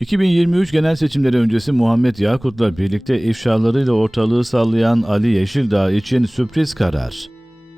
2023 genel seçimleri öncesi Muhammed Yakut'la birlikte ifşalarıyla ortalığı sallayan Ali Yeşildağ için sürpriz karar.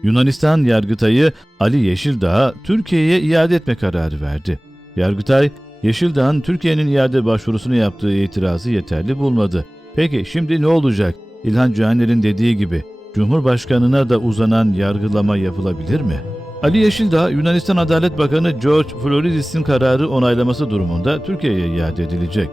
Yunanistan Yargıtay'ı Ali Yeşildağ'a Türkiye'ye iade etme kararı verdi. Yargıtay, Yeşildağ'ın Türkiye'nin iade başvurusunu yaptığı itirazı yeterli bulmadı. Peki şimdi ne olacak? İlhan Cihaner'in dediği gibi Cumhurbaşkanına da uzanan yargılama yapılabilir mi? Ali Yeşildağ, Yunanistan Adalet Bakanı George Floridis'in kararı onaylaması durumunda Türkiye'ye iade edilecek.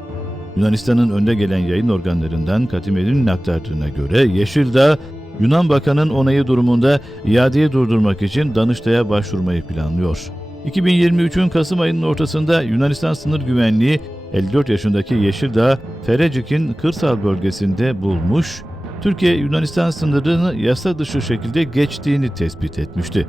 Yunanistan'ın önde gelen yayın organlarından Katimer'in aktardığına göre Yeşildağ, Yunan Bakan'ın onayı durumunda iadeyi durdurmak için Danıştay'a başvurmayı planlıyor. 2023'ün Kasım ayının ortasında Yunanistan sınır güvenliği 54 yaşındaki Yeşildağ, Ferecik'in kırsal bölgesinde bulmuş, Türkiye-Yunanistan sınırını yasa dışı şekilde geçtiğini tespit etmişti.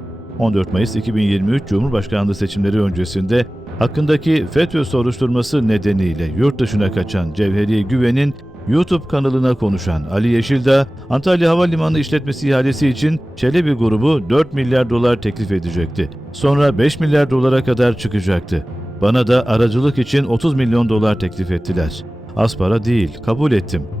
14 Mayıs 2023 Cumhurbaşkanlığı seçimleri öncesinde hakkındaki FETÖ soruşturması nedeniyle yurt dışına kaçan Cevheriye Güven'in YouTube kanalına konuşan Ali Yeşildağ, Antalya Havalimanı işletmesi ihalesi için Çelebi grubu 4 milyar dolar teklif edecekti. Sonra 5 milyar dolara kadar çıkacaktı. Bana da aracılık için 30 milyon dolar teklif ettiler. Az para değil, kabul ettim.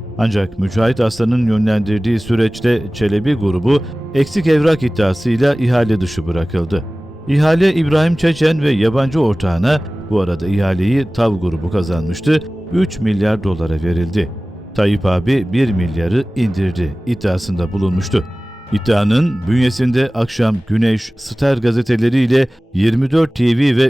Ancak Mücahit Aslan'ın yönlendirdiği süreçte Çelebi grubu eksik evrak iddiasıyla ihale dışı bırakıldı. İhale İbrahim Çeçen ve yabancı ortağına bu arada ihaleyi TAV grubu kazanmıştı. 3 milyar dolara verildi. Tayyip abi 1 milyarı indirdi iddiasında bulunmuştu. İddianın bünyesinde akşam Güneş, Star gazeteleriyle 24 TV ve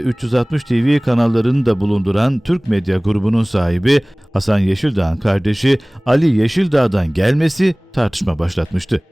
360 TV kanallarını da bulunduran Türk Medya grubunun sahibi Hasan Yeşildağ'ın kardeşi Ali Yeşildağ'dan gelmesi tartışma başlatmıştı.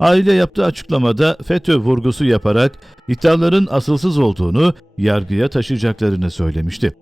Aile yaptığı açıklamada FETÖ vurgusu yaparak iddiaların asılsız olduğunu yargıya taşıyacaklarını söylemişti.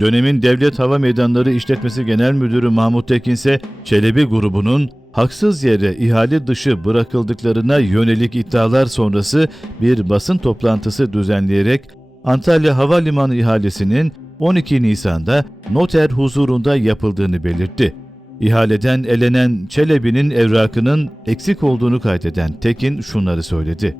Dönemin Devlet Hava Meydanları İşletmesi Genel Müdürü Mahmut Tekin ise Çelebi grubunun haksız yere ihale dışı bırakıldıklarına yönelik iddialar sonrası bir basın toplantısı düzenleyerek Antalya Havalimanı ihalesinin 12 Nisan'da noter huzurunda yapıldığını belirtti. İhaleden elenen Çelebi'nin evrakının eksik olduğunu kaydeden Tekin şunları söyledi.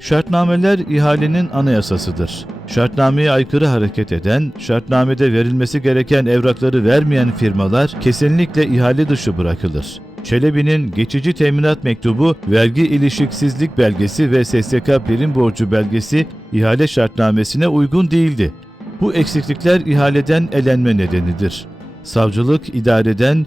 Şartnameler ihalenin anayasasıdır. Şartnameye aykırı hareket eden, şartnamede verilmesi gereken evrakları vermeyen firmalar kesinlikle ihale dışı bırakılır. Çelebi'nin geçici teminat mektubu, vergi ilişiksizlik belgesi ve SSK prim borcu belgesi ihale şartnamesine uygun değildi. Bu eksiklikler ihaleden elenme nedenidir. Savcılık idareden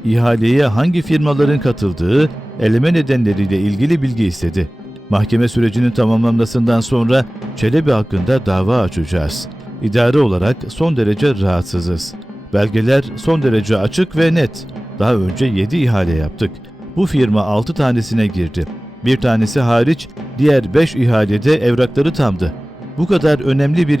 ihaleye hangi firmaların katıldığı, eleme nedenleriyle ilgili bilgi istedi. Mahkeme sürecinin tamamlanmasından sonra Çelebi hakkında dava açacağız. İdare olarak son derece rahatsızız. Belgeler son derece açık ve net. Daha önce 7 ihale yaptık. Bu firma 6 tanesine girdi. Bir tanesi hariç diğer 5 ihalede evrakları tamdı. Bu kadar önemli bir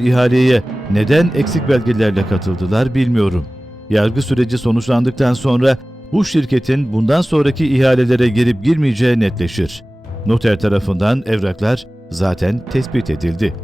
ihaleye neden eksik belgelerle katıldılar bilmiyorum. Yargı süreci sonuçlandıktan sonra bu şirketin bundan sonraki ihalelere girip girmeyeceği netleşir. Noter tarafından evraklar zaten tespit edildi.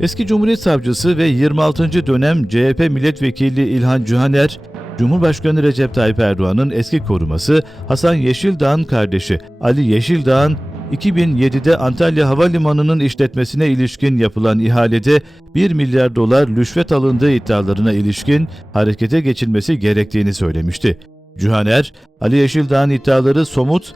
Eski Cumhuriyet Savcısı ve 26. dönem CHP Milletvekili İlhan Cihaner, Cumhurbaşkanı Recep Tayyip Erdoğan'ın eski koruması Hasan Yeşildağ'ın kardeşi Ali Yeşildağ'ın 2007'de Antalya Havalimanı'nın işletmesine ilişkin yapılan ihalede 1 milyar dolar rüşvet alındığı iddialarına ilişkin harekete geçilmesi gerektiğini söylemişti. Cühaner, Ali Yeşildağ'ın iddiaları somut,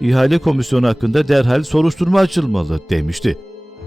ihale komisyonu hakkında derhal soruşturma açılmalı demişti.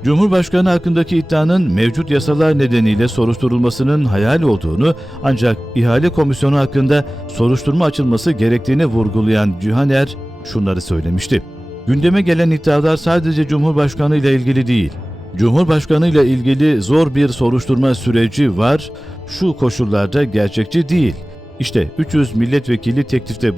Cumhurbaşkanı hakkındaki iddianın mevcut yasalar nedeniyle soruşturulmasının hayal olduğunu ancak ihale komisyonu hakkında soruşturma açılması gerektiğini vurgulayan Cühaner şunları söylemişti. Gündeme gelen iddialar sadece Cumhurbaşkanı ile ilgili değil. Cumhurbaşkanı ile ilgili zor bir soruşturma süreci var. Şu koşullarda gerçekçi değil. İşte 300 milletvekili teklifte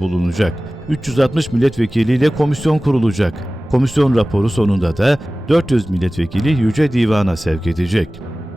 bulunacak. 360 milletvekiliyle komisyon kurulacak. Komisyon raporu sonunda da 400 milletvekili Yüce Divan'a sevk edecek.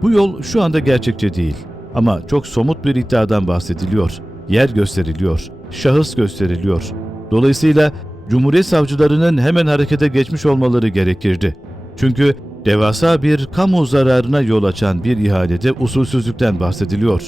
Bu yol şu anda gerçekçi değil. Ama çok somut bir iddiadan bahsediliyor. Yer gösteriliyor. Şahıs gösteriliyor. Dolayısıyla Cumhuriyet savcılarının hemen harekete geçmiş olmaları gerekirdi. Çünkü devasa bir kamu zararına yol açan bir ihalede usulsüzlükten bahsediliyor.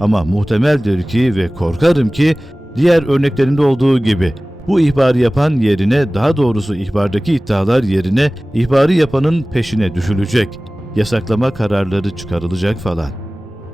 Ama muhtemeldir ki ve korkarım ki diğer örneklerinde olduğu gibi bu ihbarı yapan yerine daha doğrusu ihbardaki iddialar yerine ihbarı yapanın peşine düşülecek. Yasaklama kararları çıkarılacak falan.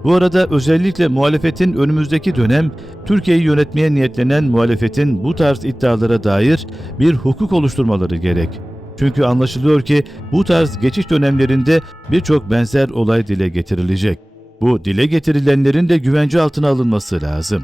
Bu arada özellikle muhalefetin önümüzdeki dönem Türkiye'yi yönetmeye niyetlenen muhalefetin bu tarz iddialara dair bir hukuk oluşturmaları gerek. Çünkü anlaşılıyor ki bu tarz geçiş dönemlerinde birçok benzer olay dile getirilecek. Bu dile getirilenlerin de güvence altına alınması lazım.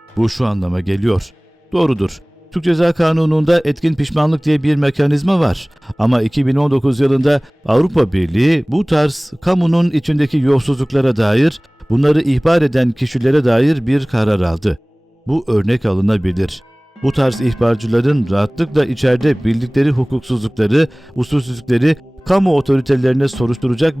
Bu şu anlama geliyor. Doğrudur. Türk Ceza Kanunu'nda etkin pişmanlık diye bir mekanizma var. Ama 2019 yılında Avrupa Birliği bu tarz kamunun içindeki yolsuzluklara dair, bunları ihbar eden kişilere dair bir karar aldı. Bu örnek alınabilir. Bu tarz ihbarcıların rahatlıkla içeride bildikleri hukuksuzlukları, usulsüzlükleri kamu otoritelerine soruşturacak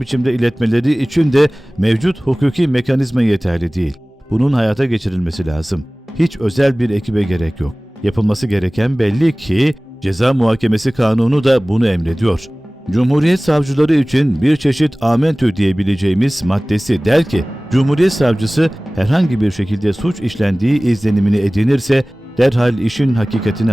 biçimde iletmeleri için de mevcut hukuki mekanizma yeterli değil. Bunun hayata geçirilmesi lazım. Hiç özel bir ekibe gerek yok. Yapılması gereken belli ki ceza muhakemesi kanunu da bunu emrediyor. Cumhuriyet savcıları için bir çeşit amentü diyebileceğimiz maddesi der ki, Cumhuriyet savcısı herhangi bir şekilde suç işlendiği izlenimini edinirse derhal işin hakikatini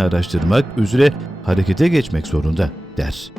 araştırmak üzere harekete geçmek zorunda der.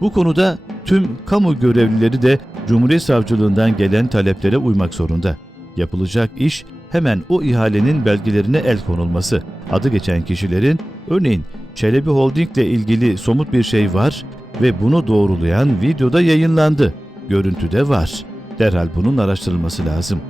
Bu konuda tüm kamu görevlileri de Cumhuriyet Savcılığından gelen taleplere uymak zorunda. Yapılacak iş hemen o ihalenin belgelerine el konulması. Adı geçen kişilerin örneğin Çelebi Holding ile ilgili somut bir şey var ve bunu doğrulayan videoda yayınlandı. Görüntüde var. Derhal bunun araştırılması lazım.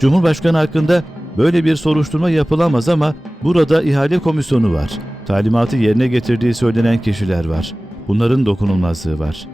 Cumhurbaşkanı hakkında böyle bir soruşturma yapılamaz ama burada ihale komisyonu var. Talimatı yerine getirdiği söylenen kişiler var. Bunların dokunulmazlığı var.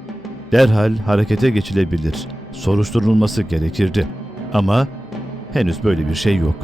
Derhal harekete geçilebilir. Soruşturulması gerekirdi. Ama henüz böyle bir şey yok.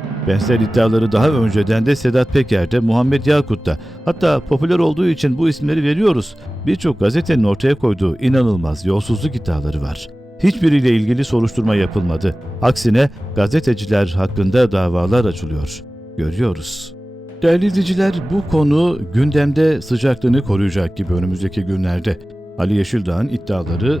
Benzer iddiaları daha önceden de Sedat Peker'de, Muhammed Yakut'ta, hatta popüler olduğu için bu isimleri veriyoruz. Birçok gazetenin ortaya koyduğu inanılmaz yolsuzluk iddiaları var. Hiçbiriyle ilgili soruşturma yapılmadı. Aksine gazeteciler hakkında davalar açılıyor. Görüyoruz. Değerli izleyiciler bu konu gündemde sıcaklığını koruyacak gibi önümüzdeki günlerde. Ali Yeşildağ'ın iddiaları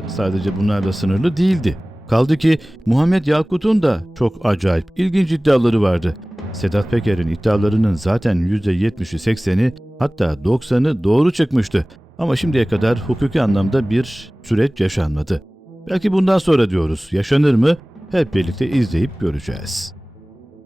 sadece bunlarla sınırlı değildi. Kaldı ki Muhammed Yakut'un da çok acayip, ilginç iddiaları vardı. Sedat Peker'in iddialarının zaten %70'i 80'i hatta 90'ı doğru çıkmıştı. Ama şimdiye kadar hukuki anlamda bir süreç yaşanmadı. Belki bundan sonra diyoruz. Yaşanır mı? Hep birlikte izleyip göreceğiz.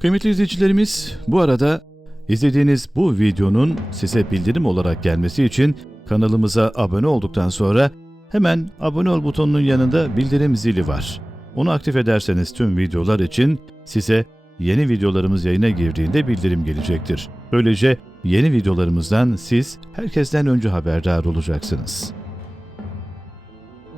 Kıymetli izleyicilerimiz, bu arada izlediğiniz bu videonun size bildirim olarak gelmesi için kanalımıza abone olduktan sonra hemen abone ol butonunun yanında bildirim zili var. Onu aktif ederseniz tüm videolar için size yeni videolarımız yayına girdiğinde bildirim gelecektir. Böylece yeni videolarımızdan siz herkesten önce haberdar olacaksınız.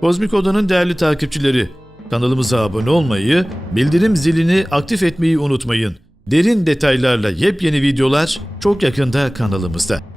Kozmik Oda'nın değerli takipçileri, kanalımıza abone olmayı, bildirim zilini aktif etmeyi unutmayın. Derin detaylarla yepyeni videolar çok yakında kanalımızda.